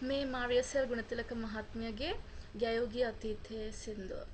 මේ මාරියසෙල් ගුණතිලක මහත්මියගේ ගැයූ ගී අතීතයේ සින්දුව.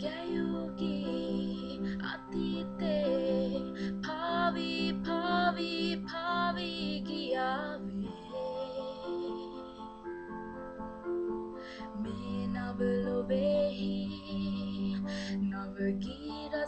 ගැයූ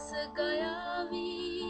ගී රස ගයාවී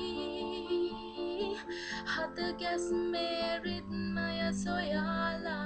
හද ගැස්මේ රිද්මය සොයාලා.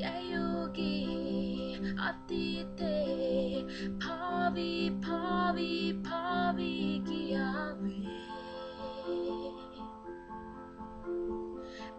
ගැයූ ගී අතීතේ පාවී පාවී පාවී ගියාවේ.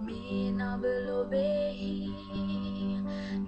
මේ නව ලොවෙහි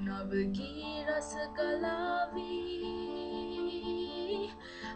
නව ගී රස ගලාවී.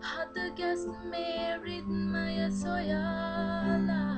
හද ගැස්මේ රිද්මය සොයාලා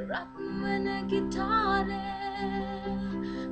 රත්වන ගිටාරේ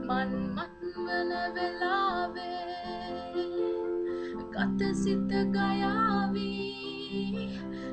මන් මත්වන වෙලාවේ ගත සිත ගයාවී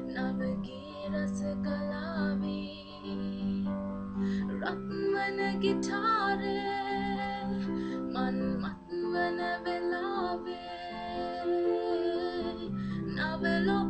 නවගේ රස ගලාවී රත්වන ගිටාරේ මන් මත්වන වෙලාවේ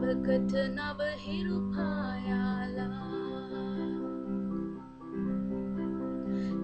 ලොවකට නව හිරු පායාලා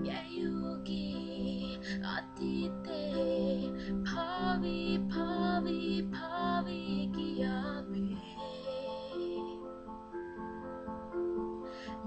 ගැයූගී අතීතේ පාවී පාවී පාවී ගියාවේ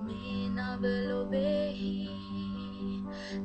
මේ නවලොවෙහි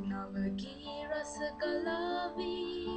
නවගී රස ගලාවී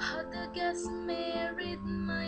හද ගැස්මේ රිද්මය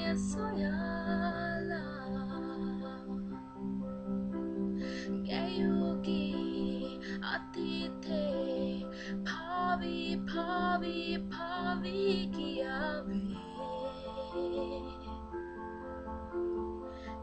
ගැයූගී අතීතේ පාවී පාවී පාවී ගියාවේ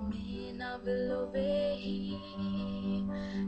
මේ නවලොවෙහි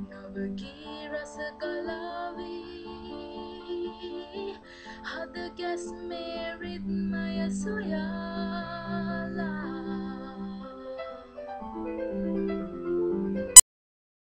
නවගී රස ගලාවී හද ගැස්මේ රිද්මය සොයා